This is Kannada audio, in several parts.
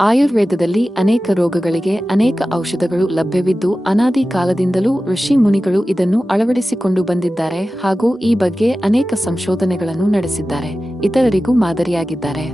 ಆಯುರ್ವೇದದಲ್ಲಿ ಅನೇಕ ರೋಗಗಳಿಗೆ ಅನೇಕ ಔಷಧಗಳು ಲಭ್ಯವಿದ್ದು ಅನಾದಿ ಕಾಲದಿಂದಲೂ ಋಷಿ ಮುನಿಗಳು ಇದನ್ನು ಅಳವಡಿಸಿಕೊಂಡು ಬಂದಿದ್ದಾರೆ ಹಾಗೂ ಈ ಬಗ್ಗೆ ಅನೇಕ ಸಂಶೋಧನೆಗಳನ್ನು ನಡೆಸಿದ್ದಾರೆ. ಇತರರಿಗೂ ಮಾದರಿಯಾಗಿದ್ದಾರೆ.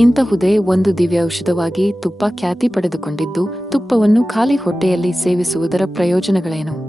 ಇಂತಹುದೇ ಒಂದು ದಿವ್ಯ ಔಷಧವಾಗಿ ತುಪ್ಪ ಖ್ಯಾತಿ ಪಡೆದುಕೊಂಡಿದ್ದು, ತುಪ್ಪವನ್ನು ಖಾಲಿ ಹೊಟ್ಟೆಯಲ್ಲಿ ಸೇವಿಸುವುದರ ಪ್ರಯೋಜನಗಳೇನು?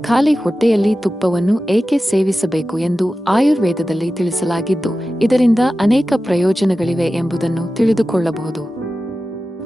ಖಾಲಿ ಹೊಟ್ಟೆಯಲ್ಲಿ ತುಪ್ಪವನ್ನು ಏಕೆ ಸೇವಿಸಬೇಕು ಎಂದು ಆಯುರ್ವೇದದಲ್ಲಿ ತಿಳಿಸಲಾಗಿದ್ದು, ಇದರಿಂದ ಅನೇಕ ಪ್ರಯೋಜನಗಳಿವೆ ಎಂಬುದನ್ನು ತಿಳಿದುಕೊಳ್ಳಬಹುದು.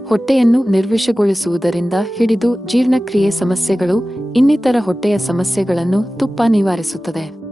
ಹೊಟ್ಟೆಯನ್ನು ನಿರ್ವಿಷಗೊಳಿಸುವುದರಿಂದ ಹಿಡಿದು ಜೀರ್ಣಕ್ರಿಯೆ ಸಮಸ್ಯೆಗಳು, ಇನ್ನಿತರ ಹೊಟ್ಟೆಯ ಸಮಸ್ಯೆಗಳನ್ನು ತುಪ್ಪ ನಿವಾರಿಸುತ್ತದೆ.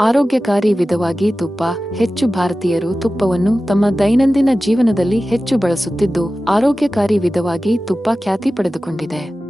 ಆರೋಗ್ಯಕಾರಿ ವಿಧವಾಗಿ ತುಪ್ಪ, ಹೆಚ್ಚು ಭಾರತೀಯರು ತುಪ್ಪವನ್ನು ತಮ್ಮ ದೈನಂದಿನ ಜೀವನದಲ್ಲಿ ಹೆಚ್ಚು ಬಳಸುತ್ತಿದ್ದು, ಆರೋಗ್ಯಕಾರಿ ವಿಧವಾಗಿ ತುಪ್ಪ ಖ್ಯಾತಿ ಪಡೆದುಕೊಂಡಿದೆ.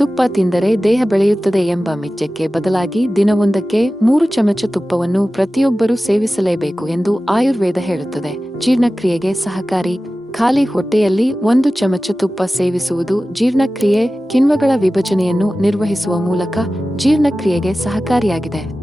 ತುಪ್ಪ ತಿಂದರೆ ದೇಹ ಬೆಳೆಯುತ್ತದೆ ಎಂಬ ಮಿಚ್ಚಕ್ಕೆ ಬದಲಾಗಿ ದಿನವೊಂದಕ್ಕೆ ಮೂರು ಚಮಚ ತುಪ್ಪವನ್ನು ಪ್ರತಿಯೊಬ್ಬರೂ ಸೇವಿಸಲೇಬೇಕು ಎಂದು ಆಯುರ್ವೇದ ಹೇಳುತ್ತದೆ. ಜೀರ್ಣಕ್ರಿಯೆಗೆ ಸಹಕಾರಿ. ಖಾಲಿ ಹೊಟ್ಟೆಯಲ್ಲಿ ಒಂದು ಚಮಚ ತುಪ್ಪ ಸೇವಿಸುವುದು ಜೀರ್ಣಕ್ರಿಯೆ ಕಿಣ್ವಗಳ ವಿಭಜನೆಯನ್ನು ನಿರ್ವಹಿಸುವ ಮೂಲಕ ಜೀರ್ಣಕ್ರಿಯೆಗೆ ಸಹಕಾರಿಯಾಗಿದೆ.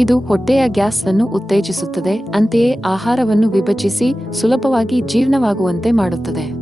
ಇದು ಹೊಟ್ಟೆಯ ಗ್ಯಾಸ್ ಅನ್ನು ಉತ್ತೇಜಿಸುತ್ತದೆ, ಅಂತೆಯೇ ಆಹಾರವನ್ನು ವಿಭಜಿಸಿ ಸುಲಭವಾಗಿ ಜೀರ್ಣವಾಗುವಂತೆ ಮಾಡುತ್ತದೆ.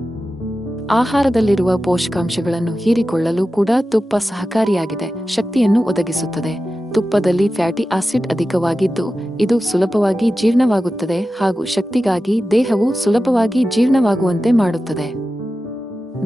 ಆಹಾರದಲ್ಲಿರುವ ಪೋಷಕಾಂಶಗಳನ್ನು ಹೀರಿಕೊಳ್ಳಲು ಕೂಡ ತುಪ್ಪ ಸಹಕಾರಿಯಾಗಿದೆ. ಶಕ್ತಿಯನ್ನು ಒದಗಿಸುತ್ತದೆ. ತುಪ್ಪದಲ್ಲಿ ಫ್ಯಾಟಿ ಆಸಿಡ್ ಅಧಿಕವಾಗಿದ್ದು, ಇದು ಸುಲಭವಾಗಿ ಜೀರ್ಣವಾಗುತ್ತದೆ ಹಾಗೂ ಶಕ್ತಿಗಾಗಿ ದೇಹವು ಸುಲಭವಾಗಿ ಜೀರ್ಣವಾಗುವಂತೆ ಮಾಡುತ್ತದೆ.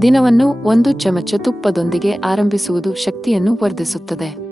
ದಿನವನ್ನು ಒಂದು ಚಮಚ ತುಪ್ಪದೊಂದಿಗೆ ಆರಂಭಿಸುವುದು ಶಕ್ತಿಯನ್ನು ವರ್ಧಿಸುತ್ತದೆ.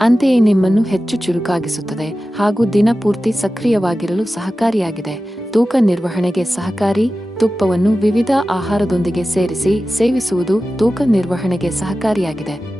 ಅಂತೆಯೇ ನಿಮ್ಮನ್ನು ಹೆಚ್ಚು ಚುರುಕಾಗಿಸುತ್ತದೆ ಹಾಗೂ ದಿನಪೂರ್ತಿ ಸಕ್ರಿಯವಾಗಿರಲು ಸಹಕಾರಿಯಾಗಿದೆ. ತೂಕ ನಿರ್ವಹಣೆಗೆ ಸಹಕಾರಿ ತುಪ್ಪವನ್ನು ವಿವಿಧ ಆಹಾರದೊಂದಿಗೆ ಸೇರಿಸಿ ಸೇವಿಸುವುದು ತೂಕ ನಿರ್ವಹಣೆಗೆ ಸಹಕಾರಿಯಾಗಿದೆ.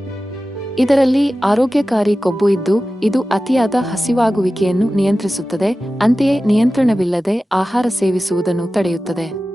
ಇದರಲ್ಲಿ ಆರೋಗ್ಯಕಾರಿ ಕೊಬ್ಬು ಇದ್ದು, ಇದು ಅತಿಯಾದ ಹಸಿವಾಗುವಿಕೆಯನ್ನು ನಿಯಂತ್ರಿಸುತ್ತದೆ, ಅಂತೆಯೇ ನಿಯಂತ್ರಣವಿಲ್ಲದೆ ಆಹಾರ ಸೇವಿಸುವುದನ್ನು ತಡೆಯುತ್ತದೆ.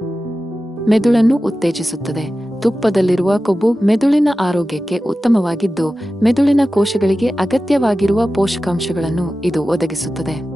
ಮೆದುಳನ್ನು ಉತ್ತೇಜಿಸುತ್ತದೆ. ತುಪ್ಪದಲ್ಲಿರುವ ಕೊಬ್ಬು ಮೆದುಳಿನ ಆರೋಗ್ಯಕ್ಕೆ ಉತ್ತಮವಾಗಿದ್ದು, ಮೆದುಳಿನ ಕೋಶಗಳಿಗೆ ಅಗತ್ಯವಾಗಿರುವ ಪೋಷಕಾಂಶಗಳನ್ನು ಇದು ಒದಗಿಸುತ್ತದೆ.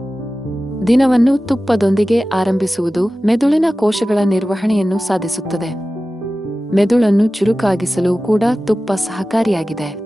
ದಿನವನ್ನು ತುಪ್ಪದೊಂದಿಗೆ ಆರಂಭಿಸುವುದು ಮೆದುಳಿನ ಕೋಶಗಳ ನಿರ್ವಹಣೆಯನ್ನು ಸಾಧಿಸುತ್ತದೆ. ಮೆದುಳನ್ನು ಚುರುಕಾಗಿಸಲು ಕೂಡ ತುಪ್ಪ ಸಹಕಾರಿಯಾಗಿದೆ.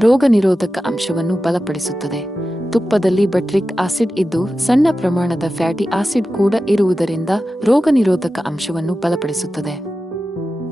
ರೋಗ ನಿರೋಧಕ ಅಂಶವನ್ನು ಬಲಪಡಿಸುತ್ತದೆ. ತುಪ್ಪದಲ್ಲಿ ಬಟ್ರಿಕ್ ಆಸಿಡ್ ಇದ್ದು, ಸಣ್ಣ ಪ್ರಮಾಣದ ಫ್ಯಾಟಿ ಆಸಿಡ್ ಕೂಡ ಇರುವುದರಿಂದ ರೋಗ ನಿರೋಧಕ ಅಂಶವನ್ನು ಬಲಪಡಿಸುತ್ತದೆ.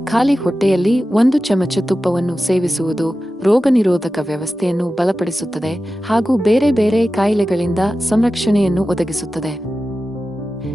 ಖಾಲಿ ಹೊಟ್ಟೆಯಲ್ಲಿ ಒಂದು ಚಮಚ ತುಪ್ಪವನ್ನು ಸೇವಿಸುವುದು ರೋಗ ನಿರೋಧಕ ವ್ಯವಸ್ಥೆಯನ್ನು ಬಲಪಡಿಸುತ್ತದೆ ಹಾಗೂ ಬೇರೆ ಬೇರೆ ಕಾಯಿಲೆಗಳಿಂದ ಸಂರಕ್ಷಣೆಯನ್ನು ಒದಗಿಸುತ್ತದೆ.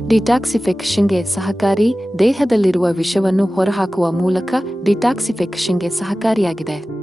ಡಿಟಾಕ್ಸಿಫೆಕ್ಷನ್ಗೆ ಸಹಕಾರಿ ದೇಹದಲ್ಲಿರುವ ವಿಷವನ್ನು ಹೊರಹಾಕುವ ಮೂಲಕ ಡಿಟಾಕ್ಸಿಫೆಕ್ಷನ್ಗೆ ಸಹಕಾರಿಯಾಗಿದೆ.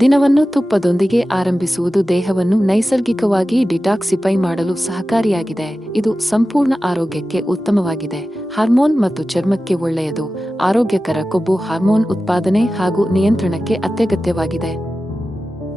ದಿನವನ್ನು ತುಪ್ಪದೊಂದಿಗೆ ಆರಂಭಿಸುವುದು ದೇಹವನ್ನು ನೈಸರ್ಗಿಕವಾಗಿ ಡಿಟಾಕ್ಸಿಫೈ ಮಾಡಲು ಸಹಕಾರಿಯಾಗಿದೆ. ಇದು ಸಂಪೂರ್ಣ ಆರೋಗ್ಯಕ್ಕೆ ಉತ್ತಮವಾಗಿದೆ. ಹಾರ್ಮೋನ್ ಮತ್ತು ಚರ್ಮಕ್ಕೆ ಒಳ್ಳೆಯದು. ಆರೋಗ್ಯಕರ ಕೊಬ್ಬು ಹಾರ್ಮೋನ್ ಉತ್ಪಾದನೆ ಹಾಗೂ ನಿಯಂತ್ರಣಕ್ಕೆ ಅತ್ಯಗತ್ಯವಾಗಿದೆ.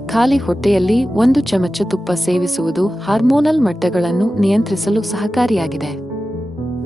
ಖಾಲಿ ಹೊಟ್ಟೆಯಲ್ಲಿ ಒಂದು ಚಮಚ ತುಪ್ಪ ಸೇವಿಸುವುದು ಹಾರ್ಮೋನಲ್ ಮಟ್ಟಗಳನ್ನು ನಿಯಂತ್ರಿಸಲು ಸಹಕಾರಿಯಾಗಿದೆ.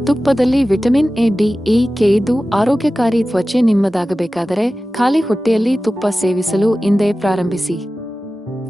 ತುಪ್ಪದಲ್ಲಿ vitamin A, D E K ಇದು ಆರೋಗ್ಯಕಾರಿ ತ್ವಚೆ ನಿಮ್ಮದಾಗಬೇಕಾದರೆ ಖಾಲಿ ಹೊಟ್ಟೆಯಲ್ಲಿ ತುಪ್ಪ ಸೇವಿಸಲು ಇಂದೇ ಪ್ರಾರಂಭಿಸಿ.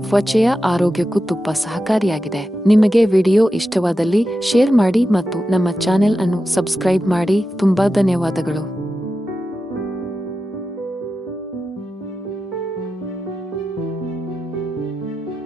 ತ್ವಚೆಯ ಆರೋಗ್ಯಕ್ಕೂ ತುಪ್ಪ ಸಹಕಾರಿಯಾಗಿದೆ. ನಿಮಗೆ ವಿಡಿಯೋ ಇಷ್ಟವಾದಲ್ಲಿ ಶೇರ್ ಮಾಡಿ ಮತ್ತು ನಮ್ಮ ಚಾನೆಲ್ ಅನ್ನು ಸಬ್ಸ್ಕ್ರೈಬ್ ಮಾಡಿ. ತುಂಬಾ ಧನ್ಯವಾದಗಳು.